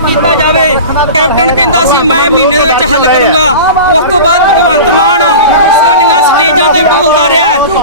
ਕੀਤਾ ਜਾਵੇ ਰੱਖਣ ਦਾ ਅਧਿਕਾਰ ਹੈ। ਭਗਵੰਤ ਮਾਨ ਵਿਰੋਧ ਤੋਂ ਡਰ ਕਿਉਂ ਰਹੇ ਆ ਆਮ ਆਦਮੀ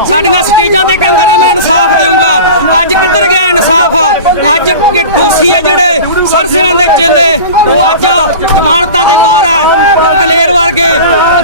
ਸਾਡੀਆਂ ਸਟੇਜਾਂ ਤੇ ਕਹਿੰਦੇ ਨੇ ਇਨਸਾਫ ਹੋਊਗਾ ਅੱਜ ਕਿੱਧਰ ਗਿਆ ਇਨਸਾਫ ਅੱਜ ਕੋਈ ਹੈ ਜਿਹੜੇ ਫਾਂਸੀਆਂ ਦੇ ਚੱਲੇ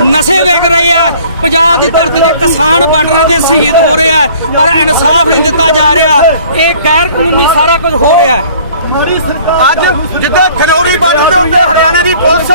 ਨਸ਼ੇ ਵੇਚ ਰਹੇ ਆ ਪੰਜਾਬ ਦੇ ਦਰਦ ਕਿਸਾਨ ਬਣ ਕੇ ਸ਼ਹੀਦ ਹੋ ਰਿਹਾ ਪਰ ਇਨਸਾਫ ਨਹੀਂ ਦਿੱਤਾ ਜਾ ਰਿਹਾ ਇਹ ਗੈਰ ਕਾਨੂੰਨੀ ਸਾਰਾ ਕੁਝ ਹੋ ਰਿਹਾ ਹੈ ਮਾੜੀ ਸਰਕਾਰ ਅੱਜ ਜਿੱਦਾਂ ਖਨੌਰੀ ਬੰਦ ਹਰਿਆਣੇ ਦੀ ਪੁਲਿਸ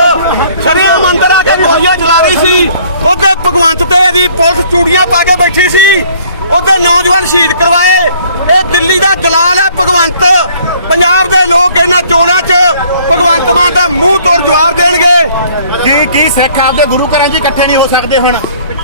ਸ਼ਰੀਆਮ ਅੰਦਰ ਆ ਕੇ ਗੋਲੀਆਂ ਚਲਾ ਰਹੀ ਸੀ। ਉੱਥੇ ਭਗਵੰਤ ਤੇ ਦੀ ਪੁਲਿਸ ਚੂੜੀਆਂ ਪਾ ਕੇ ਬੈਠੀ ਸੀ। ਉੱਥੇ ਨੌਜਵਾਨ ਸ਼ਹੀਦ ਕਰਵਾਏ। ਇਹ ਦਿੱਲੀ ਦਾ ਦਲਾਲ ਹੈ ਭਗਵੰਤ। ਪੰਜਾਬ ਦੇ ਲੋਕ ਇਹਨਾਂ ਚੋਰਾਂ 'ਚ ਭਗਵੰਤ ਮਾਨ ਦਾ ਮੂੰਹ ਤੋਂ ਜਵਾਬ ਦੇਣਗੇ। ਕੀ ਕੀ ਸਿੱਖ ਆਪਦੇ ਗੁਰੂ ਘਰਾਂ 'ਚ ਇਕੱਠੇ ਨਹੀਂ ਹੋ ਸਕਦੇ ਹੁਣ?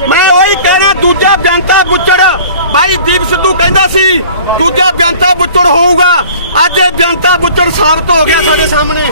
ਮੈਂ ਉਹੀ ਕਹਿਣਾ ਦੂਜਾ ਜਨਤਾ ਬੁੱਚੜ ਭਾਈ ਦੀਪ ਸਿੱਧੂ ਕਹਿੰਦਾ ਸੀ ਦੂਜਾ ਜਨਤਾ ਬੁੱਚੜ ਹੋਊਗਾ ਅੱਜ ਇਹ ਜਨਤਾ ਬੁੱਚੜ ਸਾਬਤ ਹੋ ਗਿਆ ਸਾਡੇ ਸਾਹਮਣੇ।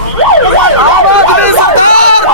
ਆਮ ਆਦਮੀ ਸਰਕਾਰ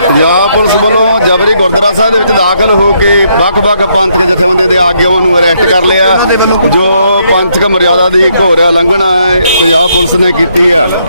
ਪੰਜਾਬ ਪੁਲਿਸ ਵੱਲੋਂ ਜਬਰੀ ਗੁਰਦੁਆਰਾ ਸਾਹਿਬ ਦੇ ਵਿੱਚ ਦਾਖਲ ਹੋ ਕੇ ਵੱਖ-ਵੱਖ ਪੰਥ ਜਥੇਬੰਦੀਆਂ ਦੇ ਆਗੂਆਂ ਨੂੰ ਅਰੈਸਟ ਕਰ ਲਿਆ। ਉਹਨਾਂ ਦੇ ਵੱਲੋਂ ਜੋ ਪੰਥਕ ਮਰਿਆਦਾ ਦੀ ਘੋਰ ਉਲੰਘਣਾ ਹੈ ਪੰਜਾਬ ਪੁਲਿਸ ਨੇ ਕੀਤੀ ਹੈ।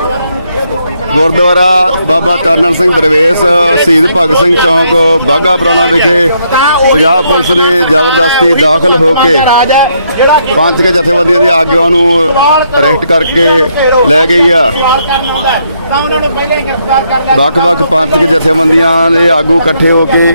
ਗੁਰਦੁਆਰਾ ਬਾਬਾ ਕਾਲਾ ਸਿੰਘ ਸਿੰਘ ਸਿੰਘ ਬਾਗਾ ਵਿਖੇ ਤਾਂ ਉਹੀ ਭਗਵੰਤ ਮਾਨ ਸਰਕਾਰ ਹੈ ਉਹੀ ਭਗਵੰਤ ਮਾਨ ਦਾ ਰਾਜ ਹੈ ਜਿਹੜਾ ਕਿ ਪੰਥਕ ਜਥੇਬੰਦੀਆਂ ਦੇ ਆਗੂਆਂ ਨੂੰ ਸਵਾਲ ਕਰੋ ਮੀਡੀਆ ਨੂੰ ਘੇਰੋ ਲੈ ਗਈ ਆ। ਸਵਾਲ ਕਰਨ ਆਉਂਦਾ ਤਾਂ ਉਹਨਾਂ ਨੂੰ ਪਹਿਲਾਂ ਹੀ ਗ੍ਰਿਫਤਾਰ ਕਰ ਲਿਆ ਵੱਖ-ਵੱਖ ਪੰਥਕ ਜਥੇਬੰਦੀਆਂ ਦੇ ਆਗੂ ਇਕੱਠੇ ਹੋ ਕੇ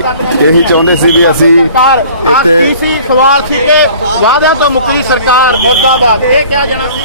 ਇਹੀ ਚਾਹੁੰਦੇ ਸੀ ਵੀ ਅਸੀਂ ਸਰਕਾਰ ਆ ਕੀ ਸੀ? ਸਵਾਲ ਸੀ ਕਿ ਵਾਅਦਿਆਂ ਤੋਂ ਮੁਕਰੀ ਸਰਕਾਰ ਮੁਰਦਾਬਾਦ। ਇਹ ਕਿਹਾ ਜਾਣਾ ਸੀ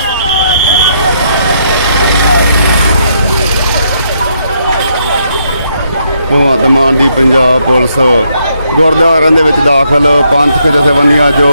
ਭਗਵੰਤ ਮਾਨ ਦੀ ਪੰਜਾਬ ਪੁਲਿਸ ਗੁਰਦੁਆਰਿਆਂ ਦੇ ਵਿੱਚ ਦਾਖਲ ਪੰਥਕ ਜਥੇਬੰਦੀਆਂ ਜੋ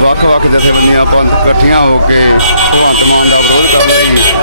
ਵੱਖ-ਵੱਖ ਜਥੇਬੰਦੀਆਂ ਪੰਥ ਇਕੱਠੀਆਂ ਹੋ ਕੇ ਭਗਵੰਤ ਮਾਨ ਦਾ ਵਿਰੋਧ ਕਰਨ ਲਈ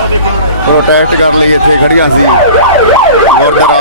ਪ੍ਰੋਟੈਸਟ ਕਰਨ ਲਈ ਇੱਥੇ ਖੜੀਆਂ ਸੀ। ਗੁਰਦੁਆਰਾ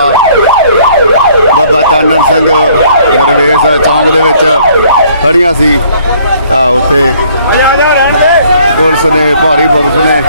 ਸਿੰਘ ਰਗੇਸ਼ ਚੌਂਕ ਦੇ ਵਿੱਚ ਖੜੀਆਂ ਸੀ ਆ ਜਾ ਆ ਜਾ ਰਹਿਣ ਦੇ ਪੁਲਿਸ ਨੇ ਭਾਰੀ ਪੁਲਿਸ ਨੇ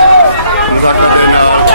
ਮੁਜ਼ਾਕਰ ਦੇ ਨਾਲ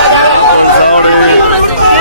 ਸਾਉੜੇ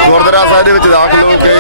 ਗੁਰਦੁਆਰਾ ਸਾਹਿਬ ਦੇ ਵਿੱਚ ਦਾਖਲ ਹੋ ਕੇ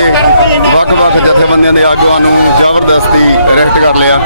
ਵੱਖ-ਵੱਖ ਜਥੇਬੰਦੀਆਂ ਦੇ ਆਗੂਆਂ ਨੂੰ ਜ਼ਬਰਦਸਤੀ ਅਰੈਸਟ ਕਰ ਲਿਆ।